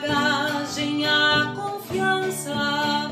bagagem a confiança,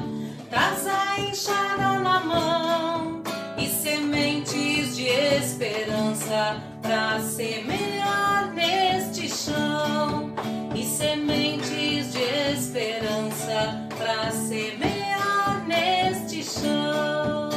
traz a enxada na mão e sementes de esperança para semear neste chão e sementes de esperança para semear neste chão.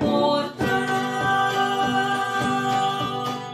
Portal,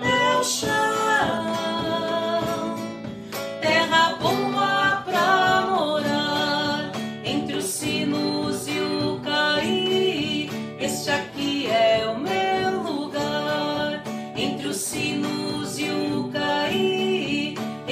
meu chão.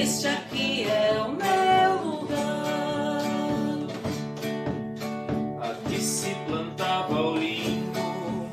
Este aqui é o meu lugar. Aqui se plantava o linho,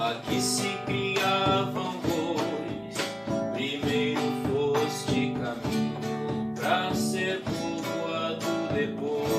aqui se criavam bois. Primeiro foste caminho pra ser povoado depois.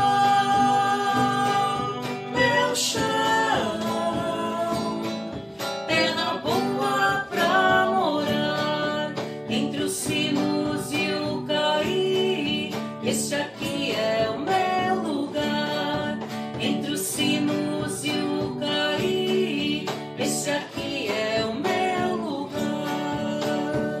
entre os sinos e o cair. Este aqui é o meu lugar, entre os sinos e o cair. Este aqui é o meu lugar.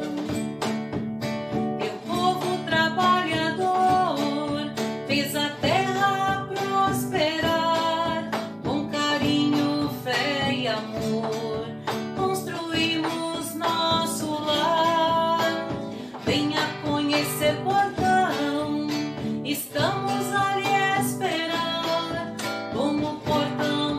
Meu povo trabalhador fez a terra prosperar com carinho, fé e amor.